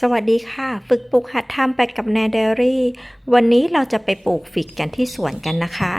สวัสดีค่ะ ฝึกปลูกหัดทำไปกับแนเดรี่ วันนี้เราจะไปปลูกฟิกกันที่สวนกันนะคะ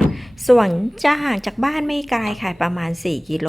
สวนจะห่างจากบ้านไม่ไกลค่ะประมาณ 4 กิโล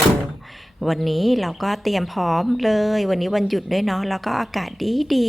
วันนี้เราก็เตรียมพร้อมเลย วันนี้วันหยุดด้วยเนาะ แล้วก็อากาศดีดี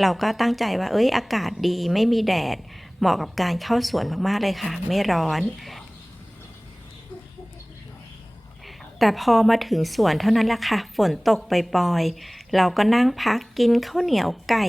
เราก็ตั้งใจว่า เอ้ย อากาศดีไม่มีแดด เหมาะกับการเข้าสวนมากๆเลยค่ะ ไม่ร้อน แต่พอมาถึงสวนเท่านั้นละค่ะ ฝนตกปล่อยๆ เราก็นั่งพักกินข้าวเหนียวไก่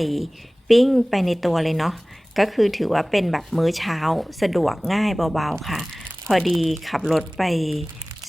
ปิ้งไปในตัวเลยเนาะ ก็คือถือว่าเป็นแบบมื้อเช้าสะดวกง่ายเบาๆค่ะ พอดีขับรถไป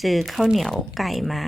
ซื้อข้าวเหนียวไก่มา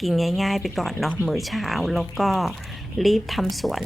กินง่าย ๆ ไปก่อนเนาะมื้อเช้าแล้วก็รีบทำสวน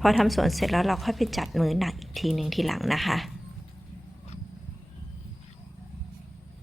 พอทำสวนเสร็จแล้วเราค่อยไปจัดมื้อหนักอีกทีหนึ่งทีหลังนะคะ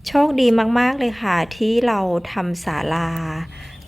โชคดีมาก ๆ เลยค่ะ ที่เราทำศาลา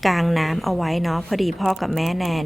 กลางน้ำเอาไว้เนาะพอดีพ่อกับแม่แนน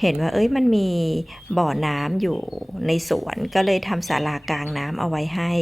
เห็นว่าเอ้ยมันมีบ่อน้ำอยู่ในสวนก็เลยทำศาลากลางน้ำเอาไว้ให้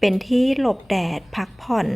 เป็นที่หลบแดดพักผ่อน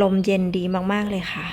ลมเย็นดีมาก ๆ เลยค่ะ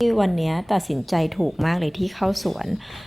ที่วันนี้ตัดสินใจถูกมากเลยที่เข้าสวน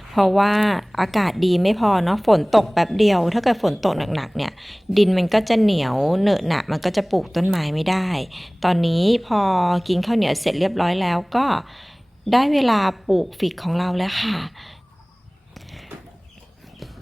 เพราะว่าอากาศดีไม่พอเนาะฝนตกแป๊บเดียว ถ้าเกิดฝนตกหนักๆเนี่ย ดินมันก็จะเหนียวเหนอะหนะมันก็จะปลูกต้นไม้ไม่ได้ ตอนนี้พอกินข้าวเหนียวเสร็จเรียบร้อยแล้วก็ได้เวลาปลูกฟิกของเราแล้วค่ะ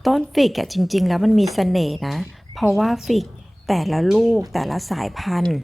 ต้นฟิกอะจริง ๆ แล้วมันมีเสน่ห์นะ เพราะว่าฟิกแต่ละลูกแต่ละสายพันธุ์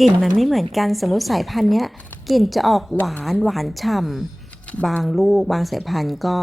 กลิ่นมันไม่เหมือนกันสมมติสายพันธุ์เนี้ย กลิ่นจะออกหวานหวานฉ่ำบางลูกบางสายพันธุ์ก็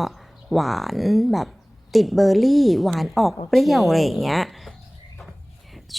หวานแบบติดเบอร์รี่ หวานออกเปรี้ยวอะไรอย่างเงี้ย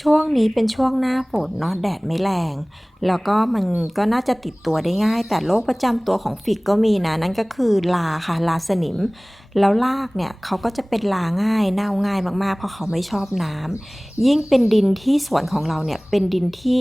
ช่วงนี้เป็นช่วงหน้าฝนเนาะแดดไม่แรง แล้วก็มันก็น่าจะติดตัวได้ง่าย แต่โรคประจำตัวของฟิกก็มีนะ นั่นก็คือลาค่ะลาสนิม แล้วรากเนี่ยเขาก็จะเป็นลาง่ายเน่าง่ายมากๆ เพราะเขาไม่ชอบน้ำยิ่งเป็นดินที่สวนของเราเนี่ยเป็นดินที่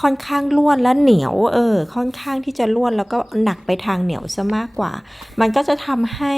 ค่อนข้างร่วนและเหนียวเออค่อนข้างที่จะร่วนแล้วก็หนักไปทางเหนียวซะมากกว่า มันก็จะทำให้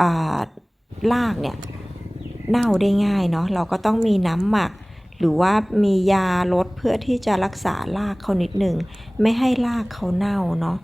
อ่ารากเนี่ยเน่าได้ง่ายเนาะเราก็ต้องมีน้ำหมัก หรือว่ามียาลดเพื่อที่จะรักษารากเขานิดหนึ่งไม่ให้รากเขาเน่าเนาะ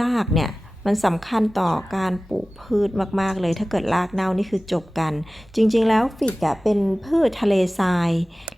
รากเนี่ยมันสำคัญต่อการปลูกพืชมาก ๆ เลย ถ้าเกิดรากเน่านี่คือจบกัน จริง ๆ แล้วฟิกอะเป็นพืชทะเลทราย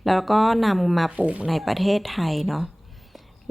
แล้วก็นำมาปลูกในประเทศไทยเนาะ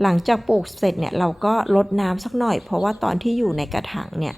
หลังจากปลูกเสร็จเนี่ยเราก็ลดน้ำสักหน่อย เพราะว่าตอนที่อยู่ในกระถางเนี่ย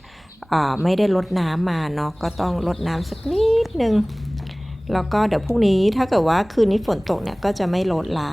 ไม่ได้ลดน้ำมาเนาะก็ต้องลดน้ำสักนิดนึงแล้วก็เดี๋ยวพรุ่งนี้ถ้าเกิดว่าคืนนี้ฝนตกเนี่ยก็จะไม่ลดละ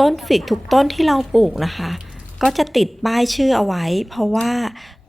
ต้นฟิกทุกต้นที่เราปลูกนะคะ ก็จะติดป้ายชื่อเอาไว้ เพราะว่า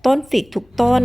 ต้นฟิกทุกต้น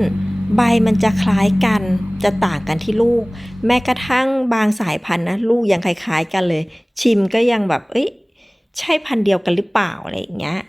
ใบมันจะคล้ายกันจะต่างกันที่ลูก แม้กระทั่งบางสายพันธุ์นะลูกยังคล้ายๆกันเลย ชิมก็ยังแบบเอ้ย ใช่พันธุ์เดียวกันหรือเปล่าอะไรอย่างเงี้ย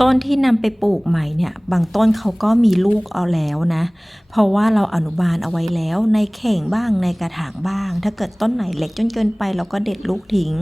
ต้นที่นำไปปลูกใหม่เนี่ย บางต้นเขาก็มีลูกเอาแล้วนะ เพราะว่าเราอนุบาลเอาไว้แล้วในเข่งบ้างในกระถางบ้าง ถ้าเกิดต้นไหนเล็กจนเกินไป เราก็เด็ดลูกทิ้ง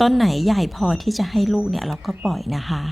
ต้นไหนใหญ่พอที่จะให้ลูกเนี่ยเราก็ปล่อยนะคะ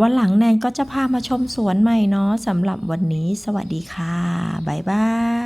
วันหลังแนนก็จะพามาชมสวนใหม่เนาะสำหรับวันนี้ สวัสดีค่ะ บ๊ายบาย